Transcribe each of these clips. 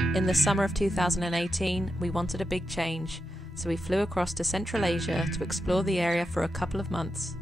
In the summer of 2018, we wanted a big change, so we flew across to Central Asia to explore the area for a couple of months.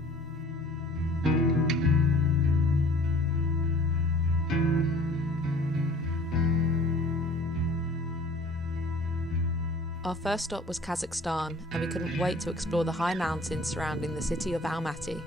Our first stop was Kazakhstan, and we couldn't wait to explore the high mountains surrounding the city of Almaty.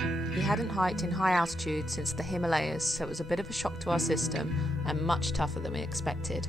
We hadn't hiked in high altitude since the Himalayas, so it was a bit of a shock to our system and much tougher than we expected.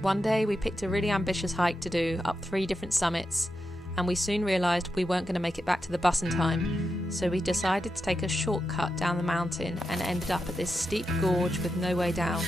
One day we picked a really ambitious hike to do up three different summits, and we soon realised we weren't going to make it back to the bus in time, so we decided to take a shortcut down the mountain and ended up at this steep gorge with no way down.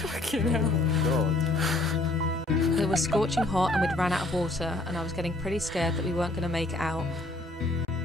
It was scorching hot and we'd ran out of water, and I was getting pretty scared that we weren't going to make it out.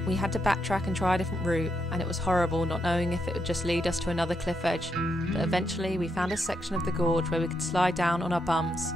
We had to backtrack and try a different route, and it was horrible not knowing if it would just lead us to another cliff edge. But eventually, we found a section of the gorge where we could slide down on our bums.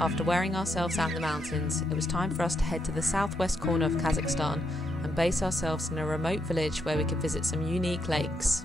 After wearing ourselves out in the mountains, it was time for us to head to the southwest corner of Kazakhstan and base ourselves in a remote village where we could visit some unique lakes.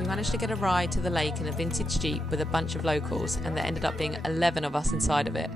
We managed to get a ride to the lake in a vintage Jeep with a bunch of locals, and there ended up being 11 of us inside of it.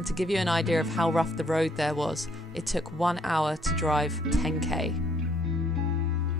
And to give you an idea of how rough the road there was, it took one hour to drive 10k.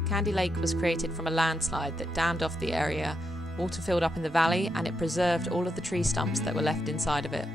Kaindy Lake was created from a landslide that dammed off the area, water filled up in the valley, and it preserved all of the tree stumps that were left inside of it.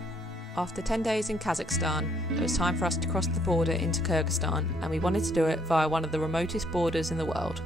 After 10 days in Kazakhstan, it was time for us to cross the border into Kyrgyzstan, and we wanted to do it via one of the remotest borders in the world.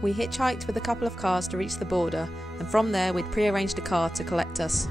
We hitchhiked with a couple of cars to reach the border, and from there we'd pre-arranged a car to collect us.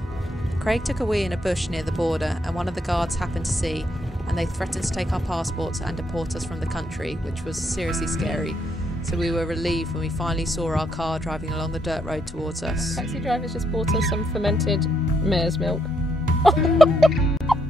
Craig took a wee in a bush near the border, and one of the guards happened to see, and they threatened to take our passports and deport us from the country, which was seriously scary. So we were relieved when we finally saw our car driving along the dirt road towards us. Taxi drivers just bought us some fermented mare's milk.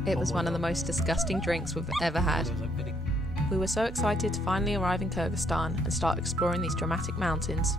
It was one of the most disgusting drinks we've ever had. We were so excited to finally arrive in Kyrgyzstan and start exploring these dramatic mountains.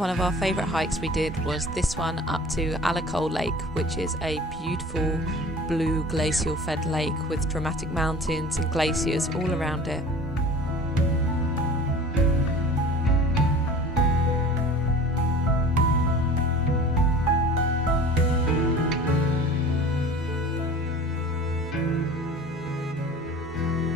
One of our favourite hikes we did was this one up to Alakol Lake, which is a beautiful blue glacial fed lake with dramatic mountains and glaciers all around it.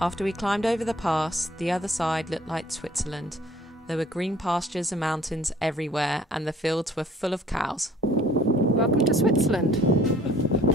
After we climbed over the pass, the other side looked like Switzerland. There were green pastures and mountains everywhere, and the fields were full of cows. Welcome to Switzerland.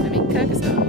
I mean, Kyrgyzstan.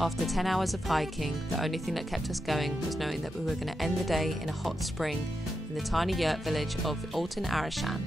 After 10 hours of hiking, the only thing that kept us going was knowing that we were going to end the day in a hot spring in the tiny yurt village of Altyn Arashan.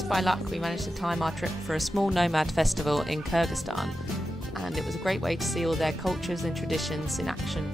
Just by luck, we managed to time our trip for a small nomad festival in Kyrgyzstan, and it was a great way to see all their cultures and traditions in action.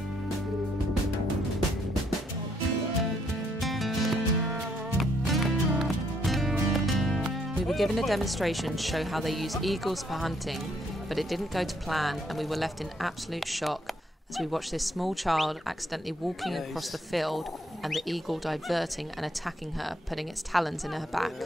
We were given a demonstration to show how they use eagles for hunting, but it didn't go to plan, and we were left in absolute shock as we watched this small child accidentally walking across the field and the eagle diverting and attacking her, putting its talons in her back.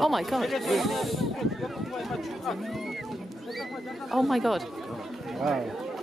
Oh my god. Oh my god.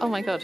Oh my god.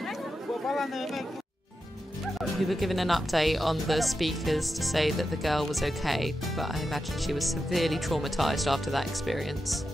We were given an update on the speakers to say that the girl was okay, but I imagine she was severely traumatized after that experience.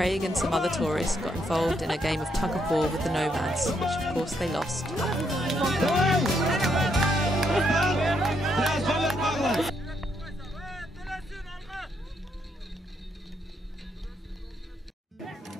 Craig and some other tourists got involved in a game of tug of war with the nomads, which of course they lost.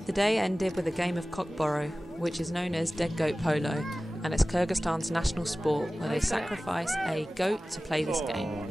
The day ended with a game of kok-boru, which is known as dead goat polo, and it's Kyrgyzstan's national sport where they sacrifice a goat to play this game.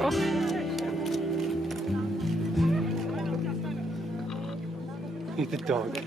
Oh. The dog.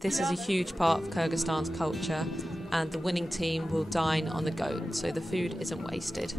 This is a huge part of Kyrgyzstan's culture, and the winning team will dine on the goat, so the food isn't wasted.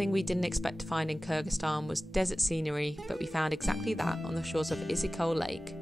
Something we didn't expect to find in Kyrgyzstan was desert scenery, but we found exactly that on the shores of Issyk Lake.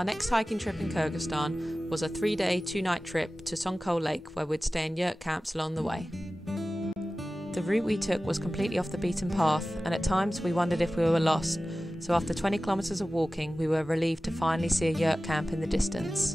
Our next hiking trip in Kyrgyzstan was a three day, two night trip to Songkol Lake where we'd stay in yurt camps along the way. The route we took was completely off the beaten path, and at times we wondered if we were lost, so after 20 kilometres of walking, we were relieved to finally see a yurt camp in the distance.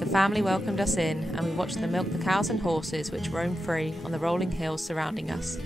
The family welcomed us in, and we watched them milk the cows and horses which roamed free on the rolling hills surrounding us.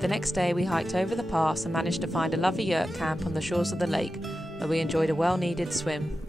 The next day, we hiked over the pass and managed to find a lovely yurt camp on the shores of the lake, where we enjoyed a well needed swim.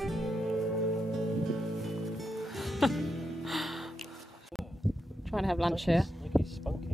Trying to have lunch here.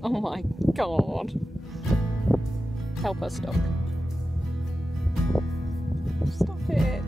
Oh my god. Help us, dog. Stop it.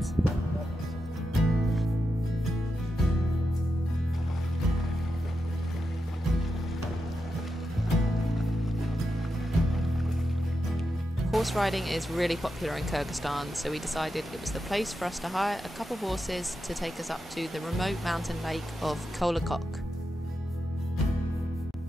Horse riding is really popular in Kyrgyzstan, so we decided it was the place for us to hire a couple horses to take us up to the remote mountain lake of Kol Ukok.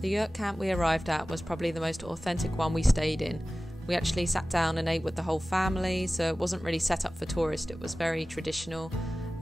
The yurt camp we arrived at was probably the most authentic one we stayed in. We actually sat down and ate with the whole family, so it wasn't really set up for tourists, it was very traditional.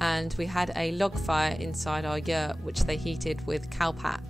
And we had a log fire inside our yurt, which they heated with kalpat.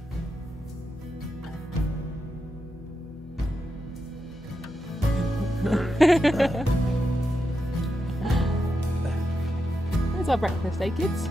There's our breakfast, eh, kids?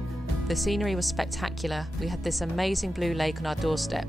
The scenery was spectacular. We had this amazing blue lake on our doorstep,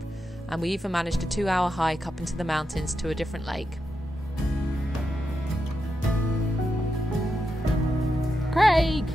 and we even managed a two hour hike up into the mountains to a different lake. Craig!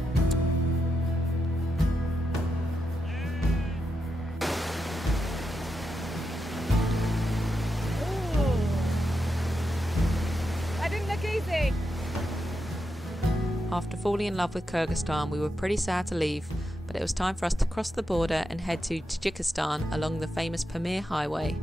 Falling in love with Kyrgyzstan, we were pretty sad to leave, but it was time for us to cross the border and head to Tajikistan along the famous Pamir Highway.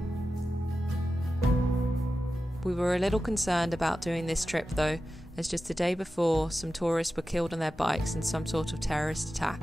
We were a little concerned about doing this trip though, as just the day before, some tourists were killed on their bikes in some sort of terrorist attack.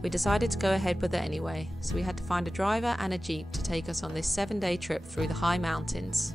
We decided to go ahead with it anyway, so we had to find a driver and a jeep to take us on this seven day trip through the high mountains.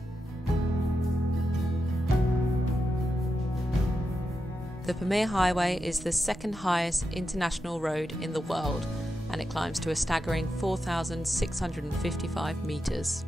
The Pamir Highway is the second highest international road in the world and it climbs to a staggering 4,655 metres.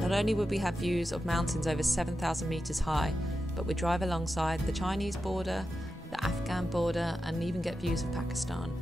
Not only would we have views of mountains over 7,000 metres high, but we drive alongside the Chinese border, the Afghan border, and even get views of Pakistan.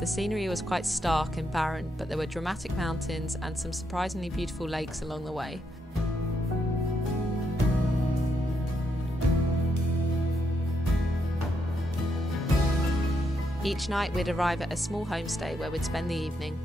The scenery was quite stark and barren, but there were dramatic mountains and some surprisingly beautiful lakes along the way. Each night we'd arrive at a small homestay where we'd spend the evening.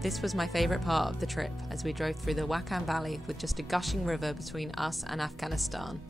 This was my favourite part of the trip as we drove through the Wakhan Valley with just a gushing river between us and Afghanistan.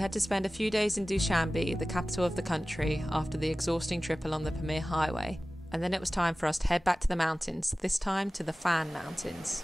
Had to spend a few days in Dushanbe, the capital of the country, after the exhausting trip along the Pamir Highway. And then it was time for us to head back to the mountains, this time to the Fan Mountains.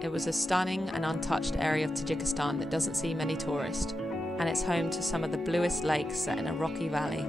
It was a stunning and untouched area of Tajikistan that doesn't see many tourists, and it's home to some of the bluest lakes set in a rocky valley.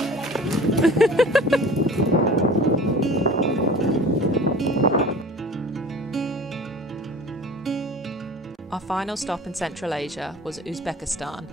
Our final stop in Central Asia was Uzbekistan,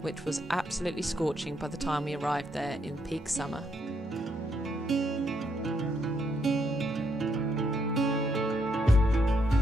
which was absolutely scorching by the time we arrived there in peak summer.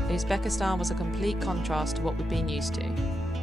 Uzbekistan was a complete contrast to what we'd been used to.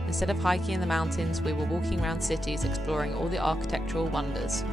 Instead of hiking in the mountains, we were walking around cities exploring all the architectural wonders.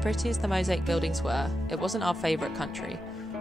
Pretty as the mosaic buildings were, it wasn't our favourite country.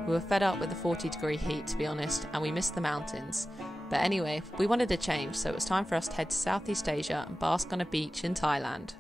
We were fed up with the 40 degree heat, to be honest, and we missed the mountains. But anyway, we wanted a change, so it was time for us to head to Southeast Asia and bask on a beach in Thailand.